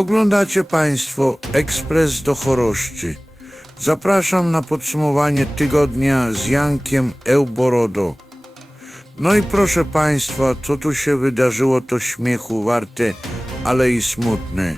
Oglądacie Państwo Ekspres do Choroszczy. Zapraszam na podsumowanie tygodnia z Jankiem Euborodo. No i proszę Państwa, co tu się wydarzyło, to śmiechu warte, ale i smutne.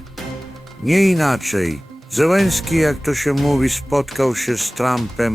Nie inaczej. Zełenski, jak to się mówi, spotkał się z Trumpem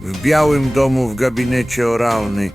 w Białym Domu w gabinecie oralny,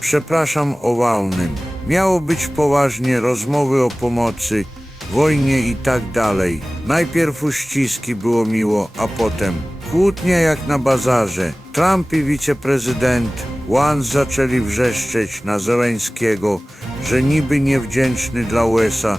przepraszam, owalnym. Miało być poważnie rozmowy o pomocy, wojnie i tak dalej. Najpierw uściski było miło, a potem kłótnia jak na bazarze. Trump i wiceprezydent One zaczęli wrzeszczeć na Zełenskiego, że niby niewdzięczny dla USA,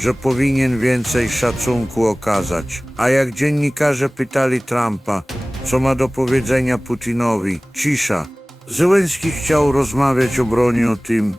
że powinien więcej szacunku okazać. A jak dziennikarze pytali Trumpa, co ma do powiedzenia Putinowi, cisza. Zełenski chciał rozmawiać o broni, o tym,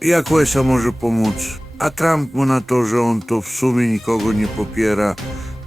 jak USA może pomóc. A Trump mu na to, że on to w sumie nikogo nie popiera,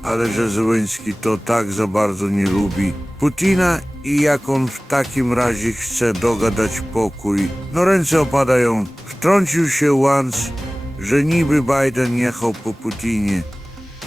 ale że Zełenski to tak za bardzo nie lubi Putina i jak on w takim razie chce dogadać pokój. No ręce opadają. Wtrącił się Once, że niby Biden jechał po Putinie,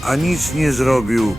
a nic nie zrobił,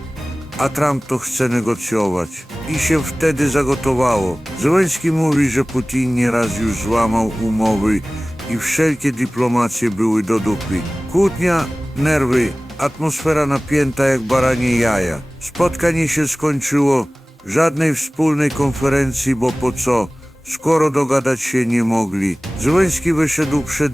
a Trump to chce negocjować. I się wtedy zagotowało. Zełenski mówi, że Putin nieraz już złamał umowy i wszelkie dyplomacje były do dupy. Kłótnia, nerwy, atmosfera napięta jak baranie jaja. Spotkanie się skończyło, żadnej wspólnej konferencji, bo po co, skoro dogadać się nie mogli. Zełenski wyszedł przed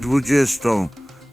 dwudziestą,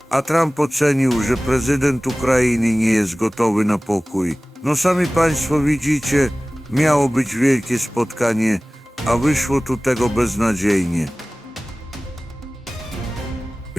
a Trump ocenił, że prezydent Ukrainy nie jest gotowy na pokój. No sami Państwo widzicie, miało być wielkie spotkanie, a wyszło tu tego beznadziejnie.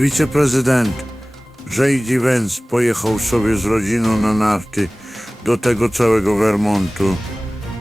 Wiceprezydent J.D. Vance pojechał sobie z rodziną na narty do tego całego Vermontu,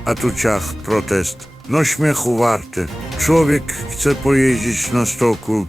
a tu ciach, protest. No śmiechu warte. Człowiek chce pojeździć na stoku,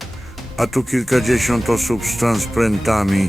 a tu kilkadziesiąt osób z transparentami.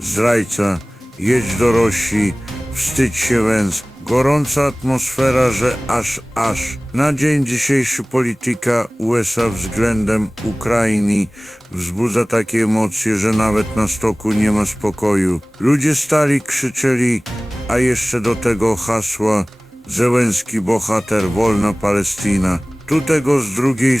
Zdrajca, jedź do Rosji, wstydź się węz. Gorąca atmosfera, że aż, aż. Na dzień dzisiejszy polityka USA względem Ukrainy wzbudza takie emocje, że nawet na stoku nie ma spokoju. Ludzie stali, krzyczeli, a jeszcze do tego hasła Zełenski bohater, wolna Palestina. Tu tego z drugiej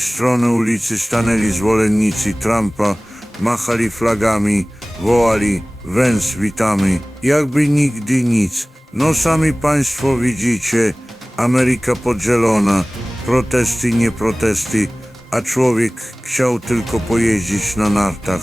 strony ulicy stanęli zwolennicy Trumpa, machali flagami, wołali Wens witamy, jakby nigdy nic. No sami Państwo widzicie, Ameryka podzielona, protesty, nie protesty, a człowiek chciał tylko pojeździć na nartach.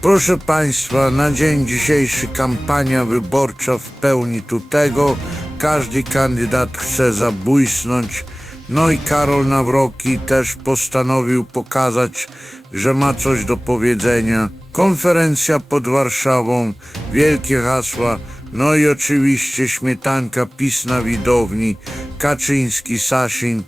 Proszę Państwa, na dzień dzisiejszy kampania wyborcza w pełni tu tego. Każdy kandydat chce zabłysnąć. No i Karol Nawroki też postanowił pokazać, że ma coś do powiedzenia. Konferencja pod Warszawą, wielkie hasła, no i oczywiście śmietanka PiS na widowni, Kaczyński, Sasin,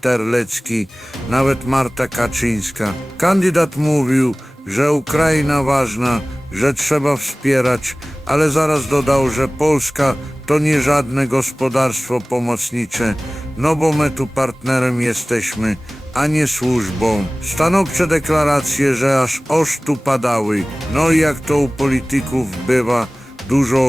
Terlecki, nawet Marta Kaczyńska. Kandydat mówił, że Ukraina ważna, że trzeba wspierać, ale zaraz dodał, że Polska to nie żadne gospodarstwo pomocnicze, no bo my tu partnerem jesteśmy, a nie służbą. Stanowcze deklaracje, że aż oż tu padały. No i jak to u polityków bywa, dużo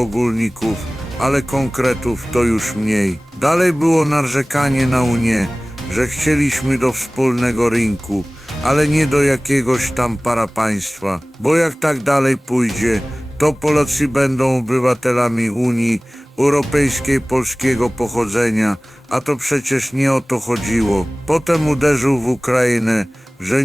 ogólników, ale konkretów to już mniej. Dalej było narzekanie na Unię, że chcieliśmy do wspólnego rynku, ale nie do jakiegoś tam parapaństwa, bo jak tak dalej pójdzie, to Polacy będą obywatelami Unii Europejskiej polskiego pochodzenia, a to przecież nie o to chodziło. Potem uderzył w Ukrainę, że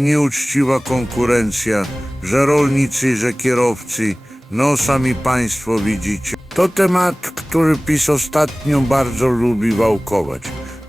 nieuczciwa konkurencja, że rolnicy, że kierowcy, no sami Państwo widzicie. To temat, który PiS ostatnio bardzo lubi wałkować.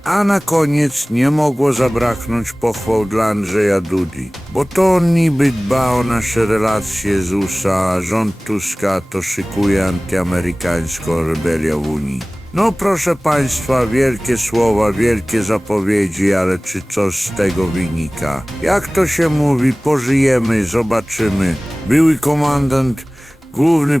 A na koniec nie mogło zabraknąć pochwał dla Andrzeja Dudi, bo to on niby dba o nasze relacje z USA, rząd Tuska to szykuje antyamerykańską rebelię w Unii. No proszę Państwa, wielkie słowa, wielkie zapowiedzi, ale czy coś z tego wynika? Jak to się mówi, pożyjemy, zobaczymy. Były komandant główny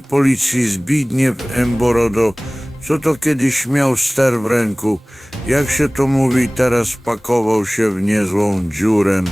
policji Zbigniew Emborodo, co to kiedyś miał ster w ręku, jak się to mówi, teraz pakował się w niezłą dziurę.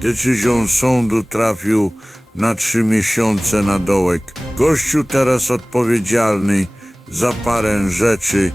Decyzją sądu trafił na trzy miesiące na dołek. Gościu teraz odpowiedzialny za parę rzeczy,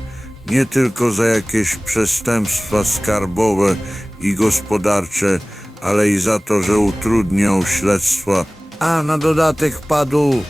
nie tylko za jakieś przestępstwa skarbowe i gospodarcze, ale i za to, że utrudniał śledztwa. A na dodatek padł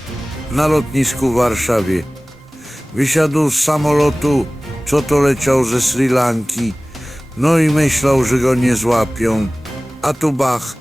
na lotnisku w Warszawie. Wysiadł z samolotu, co to leciał ze Sri Lanki, no i myślał, że go nie złapią. A tu bach,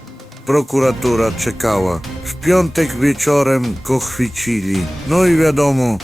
prokuratura czekała. W piątek wieczorem go chwycili. No i wiadomo,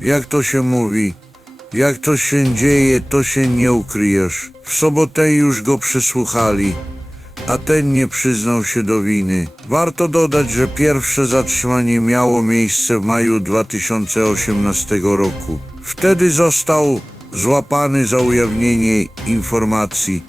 jak to się mówi, jak to się dzieje, to się nie ukryjesz. W sobotę już go przesłuchali, a ten nie przyznał się do winy. Warto dodać, że pierwsze zatrzymanie miało miejsce w maju 2018 roku. Wtedy został złapany za ujawnienie informacji.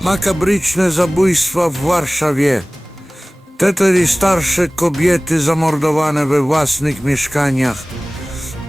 Makabryczne zabójstwa w Warszawie. Te cztery starsze kobiety zamordowane we własnych mieszkaniach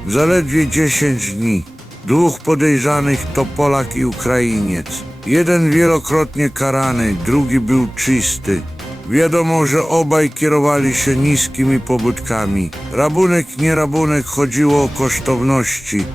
w zaledwie 10 dni. Dwóch podejrzanych to Polak i Ukrainiec. Jeden wielokrotnie karany, drugi był czysty. Wiadomo, że obaj kierowali się niskimi pobudkami. Rabunek, nie rabunek chodziło o kosztowności,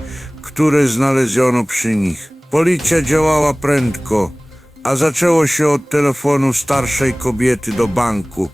które znaleziono przy nich. Policja działała prędko, a zaczęło się od telefonu starszej kobiety do banku,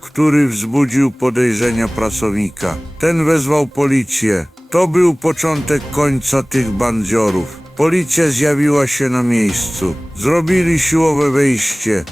który wzbudził podejrzenia pracownika. Ten wezwał policję. To był początek końca tych bandziorów. Policja zjawiła się na miejscu. Zrobili siłowe wejście.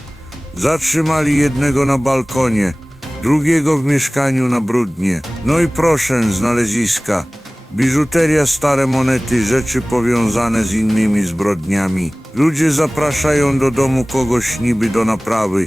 Zatrzymali jednego na balkonie, drugiego w mieszkaniu na brudnie. No i proszę, znaleziska. Biżuteria, stare monety, rzeczy powiązane z innymi zbrodniami. Ludzie zapraszają do domu kogoś niby do naprawy,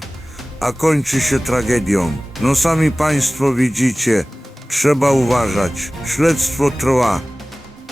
a kończy się tragedią. No sami państwo widzicie, trzeba uważać. Śledztwo trwa.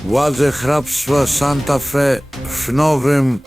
Władze hrabstwa Santa Fe w Nowym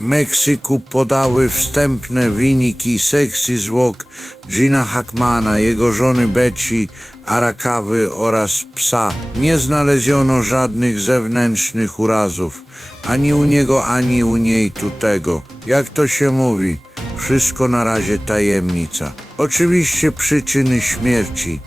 Meksyku podały wstępne wyniki sekcji zwłok Gina Hackmana, jego żony Betsy Arakawy oraz psa. Nie znaleziono żadnych zewnętrznych urazów, ani u niego, ani u niej tutego. Jak to się mówi, wszystko na razie tajemnica. Oczywiście przyczyny śmierci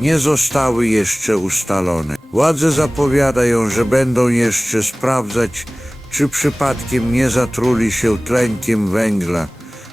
nie zostały jeszcze ustalone. Władze zapowiadają, że będą jeszcze sprawdzać, czy przypadkiem nie zatruli się tlenkiem węgla,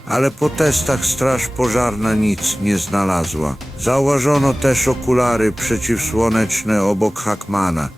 ale po testach straż pożarna nic nie znalazła. Zauważono też okulary przeciwsłoneczne obok Hackmana,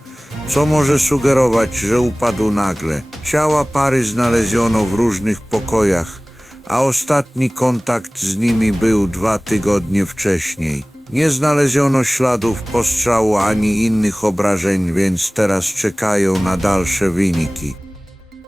co może sugerować, że upadł nagle. Ciała pary znaleziono w różnych pokojach, a ostatni kontakt z nimi był dwa tygodnie wcześniej. Nie znaleziono śladów postrzału ani innych obrażeń, więc teraz czekają na dalsze wyniki.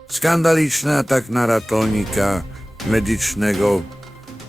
Skandaliczny atak na ratownika medycznego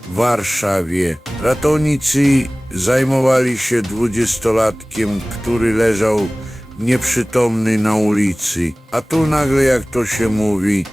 w Warszawie. Ratownicy zajmowali się dwudziestolatkiem, który leżał nieprzytomny na ulicy. A tu nagle, jak to się mówi,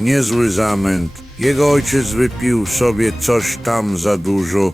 niezły zamęt. Jego ojciec wypił sobie coś tam za dużo,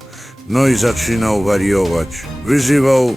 no i zaczynał wariować. Wyzywał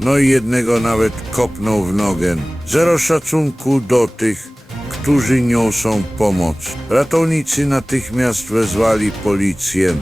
no i jednego nawet kopnął w nogę. Zero szacunku do tych, którzy niosą pomoc. Ratownicy natychmiast wezwali policję,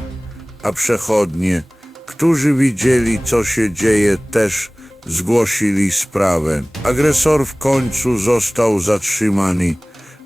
a przechodnie, którzy widzieli co się dzieje, też zgłosili sprawę. Agresor w końcu został zatrzymany,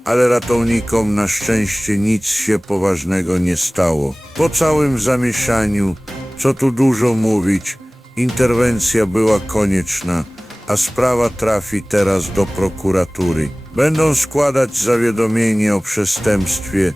ale ratownikom na szczęście nic się poważnego nie stało. Po całym zamieszaniu, co tu dużo mówić, interwencja była konieczna, a sprawa trafi teraz do prokuratury. Będą składać zawiadomienie o przestępstwie,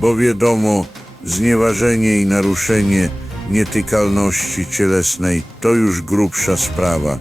bo wiadomo, znieważenie i naruszenie nietykalności cielesnej to już grubsza sprawa.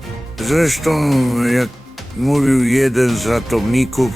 Zresztą, jak mówił jeden z ratowników,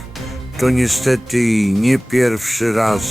to niestety nie pierwszy raz,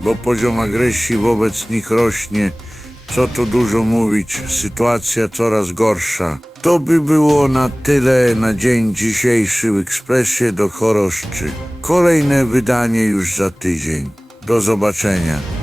bo poziom agresji wobec nich rośnie. Co tu dużo mówić, sytuacja coraz gorsza. To by było na tyle na dzień dzisiejszy w Ekspresie do Choroszczy. Kolejne wydanie już za tydzień. Do zobaczenia.